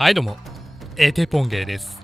はいどうも、エテポンゲーです。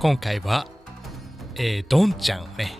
今回は、えー、ドンちゃんをね、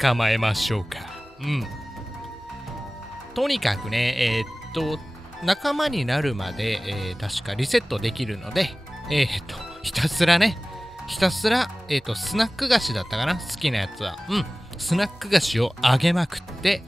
捕まえましょうか。うん。とにかくね、えーっと、仲間になるまで、えー確かリセットできるので、えーっと、ひたすらね、ひたすら、えっと、スナック菓子だったかな？好きなやつは。うん。スナック菓子をあげまくって、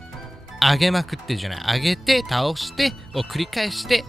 あげまくってじゃない、あげて、倒して、を繰り返して、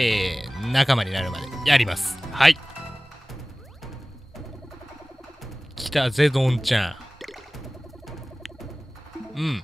えー、仲間になるまでやります。はい。来たぜ、ドンちゃん。うん。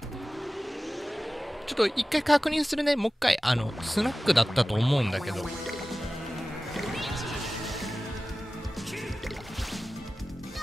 ちょっと一回確認するね。もう一回、あの、スナックだったと思うんだけど。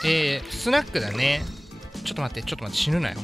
えー、スナックだね。ちょっと待って、ちょっと待って、死ぬなよ。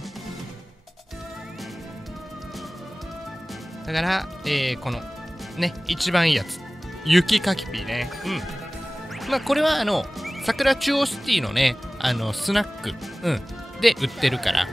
だから、えー、この、ね、一番いいやつ。雪かきピーね。うん。まあ、これは、あの、桜中央シティのね、あの、スナック、うん、で売ってるから、うん。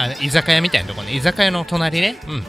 あの、居酒屋みたいなとこね、居酒屋の隣ね、うん。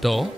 どう？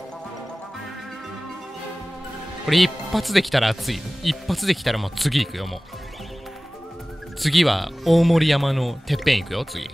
これ一発できたら熱い。一発できたらもう次行くよ、もう。次は大森山のてっぺん行くよ、次。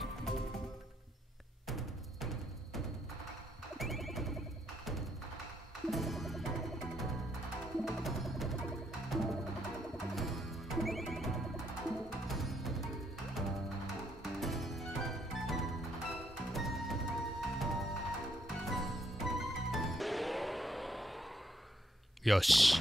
よし。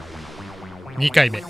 2回目。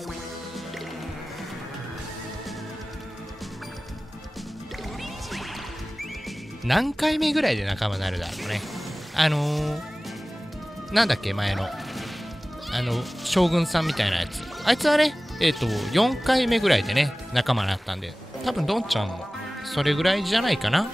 何回目ぐらいで仲間になるだろうね。あのー、なんだっけ前の。あの将軍さんみたいなやつ。あいつはねえっ、と4回目ぐらいでね仲間になったんで。多分ドンちゃんもそれぐらいじゃないかな。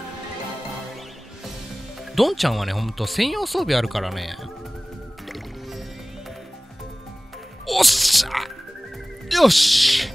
ドンちゃんはねほんと専用装備あるからね。おっしゃ。よし。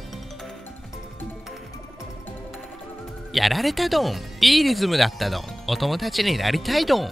やられたドン。いいリズムだったドン。お友達になりたいドン。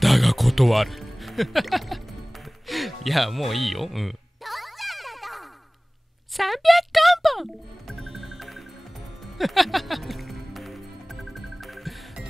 だが断る。いやもういいよ。うん。300コン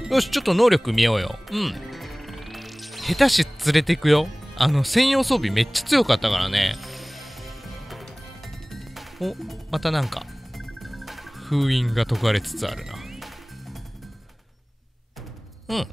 ボ よしちょっと能力見ようよ。うん。下手し連れてくよあの専用装備めっちゃ強かったからね。おまたなんか封印が解かれつつあるな。うん。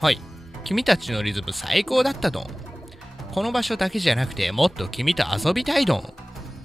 はい。君たちのリズム最高だったドンこの場所だけじゃなくてもっと君と遊びたいドン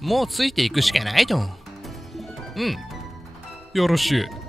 もうついていくしかないドンうん。よろしい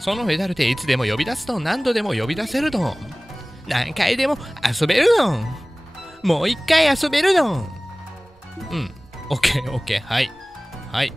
そのメダルでいつでも呼び出すと何度でも呼び出せるドン何回でも遊べるドンもう一回遊べるドンうん。オッケーオッケーはい。はい。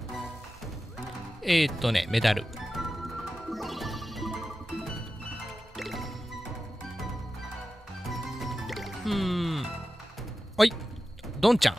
えー、っとねメダル。うん。はい。ドンちゃん。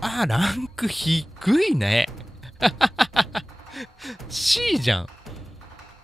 あーランク低いね。C じゃん。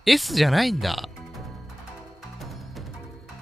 S じゃないんだ。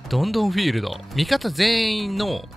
どんどんフィールド。味方全員の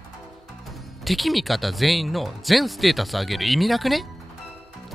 敵味方全員の全ステータス上げる。意味なくね？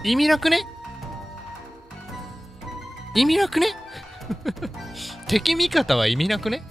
意味なくね？意味なくね？敵味方は意味なくね？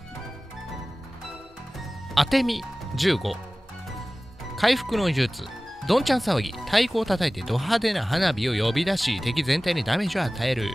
当て身15回復の術。どんちゃん騒ぎ。太鼓を叩いてド派手な花火を呼び出し敵全体にダメージを与える。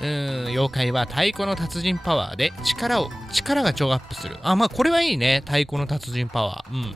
うん妖怪は太鼓の達人パワーで力を力が超アップする。あまあこれはいいね。太鼓の達人パワー。うん。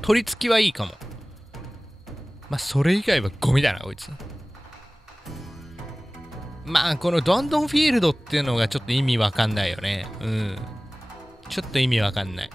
取り付きはいいかも。まあそれ以外はゴミだなこいつ。まあこのどんどんフィールドっていうのがちょっと意味わかんないよね。うん。ちょっと意味わかんない。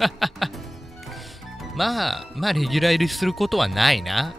まあまあレギュラー入りすることはないな。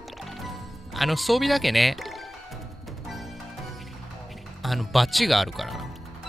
あの装備だけね。あのバチがあるから。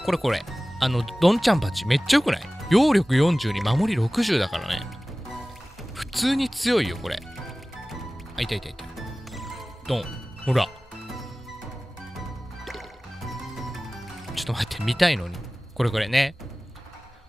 これこれ。あのドンちゃんバチ。めっちゃよくない？揚力40に守り60だからね。普通に強いよこれ。あいたいたいた。ドン。ほら。ちょっと待って見たいのに。これこれね。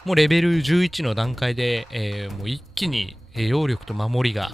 もうレベル11の段階で、えー、もう一気に揚力と守りが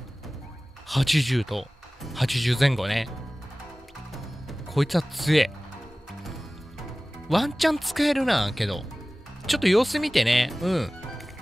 80と80前後ね。こいつは強え。ワンチャン使えるなけどちょっと様子見てね。うん。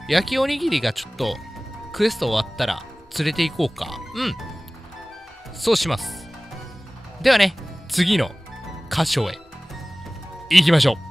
焼きおにぎりがちょっとクエスト終わったら連れて行こうか。うん。そうします。ではね次の箇所へ。行きましょう。